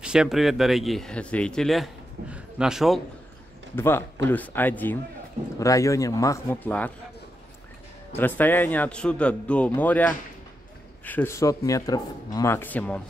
Всем привет, дорогие зрители! Нашел 2 плюс 1 в районе Махмутлар. Расстояние отсюда до моря 600 метров максимум.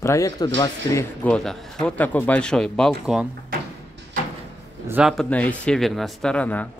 Проекту 23 года. Вот такой большой балкон. Западная и северная сторона.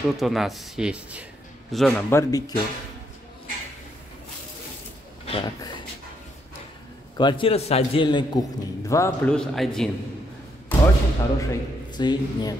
Тут у нас есть зона барбекю. Так. Квартира с отдельной кухней. 2 плюс 1. Очень хорошей цене.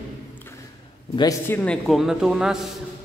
Гостиная комната у нас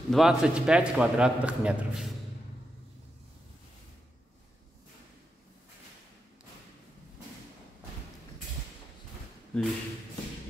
25 квадратных метров.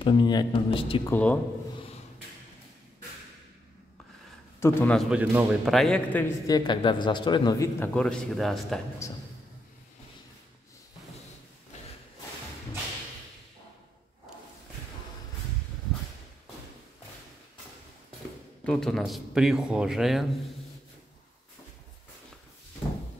Поменять нужно стекло. Тут у нас будут новые проекты везде, когда-то застроят, но вид на горы всегда останется. Тут у нас прихожая,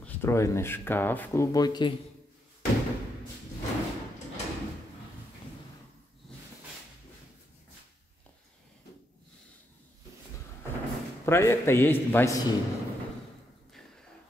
встроенный шкаф глубокий. Проекта есть бассейн.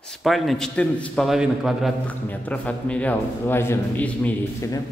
Спальня 14,5 квадратных метров, отмерял лазерным измерителем.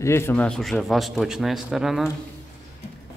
Здесь у нас уже восточная сторона,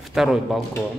второй балкон.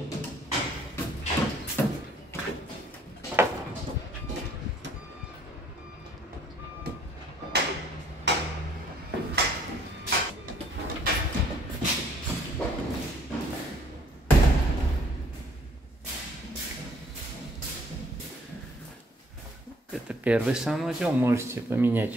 Это первый санузел. Можете поменять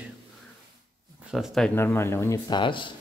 в составе нормальный унитаз.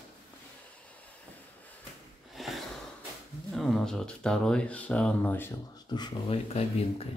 И у нас вот второй санузел с душевой кабинкой.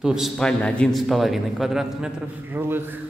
Тут спальня 11,5 квадратных метров жилых.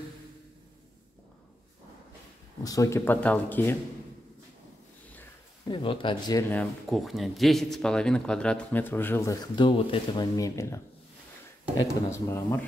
Высокие потолки. И вот отдельная кухня. 10,5 квадратных метров жилых до вот этого мебели. Это у нас мрамор.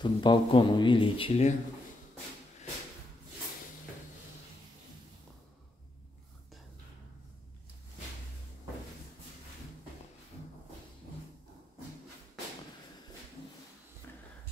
Тут балкон увеличили.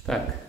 Так,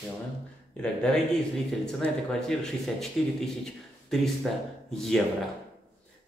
сделаем. Итак, дорогие зрители, цена этой квартиры 64 300 евро.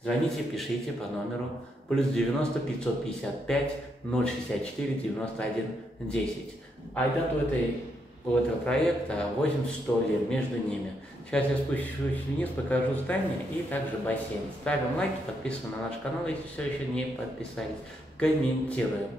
Звоните, пишите по номеру плюс 90 555 064 91 10. Айдат у, этой, у этого проекта 800 лет между ними. Сейчас я спущусь вниз, покажу здание и также бассейн. Ставим лайки, подписываем на наш канал, если все еще не подписались. Комментируем.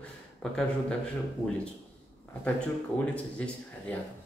Покажу также улицу. Ататюрка улица здесь рядом.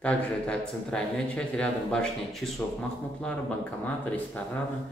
Также это центральная часть, рядом башня часов Махмутлара, банкоматы, рестораны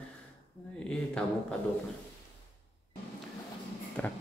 и тому подобное. Так,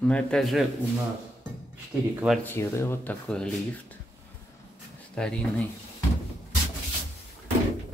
на этаже у нас 4 квартиры, вот такой лифт старинный.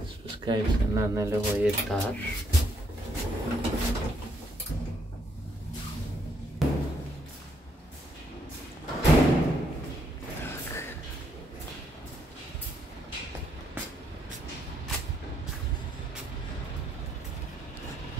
Спускаемся на нулевой этаж.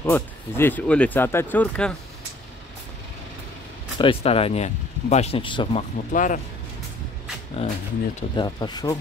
Вот здесь улица Ататюрка. В той стороне башня часов Махмутлара. А, не туда пошел.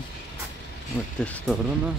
В эту сторону.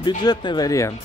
Бюджетный вариант.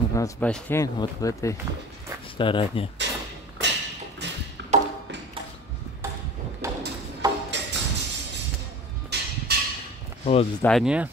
У нас бассейн вот в этой стороне. Вот здание.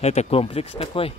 Это комплекс такой.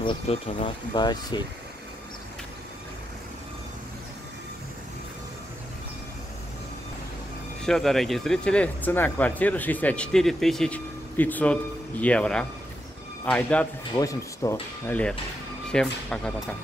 Вот тут у нас бассейн. Все, дорогие зрители, цена квартиры 64 500 евро. Айдат 800 лет. Всем пока-пока.